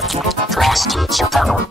Frosty Choco.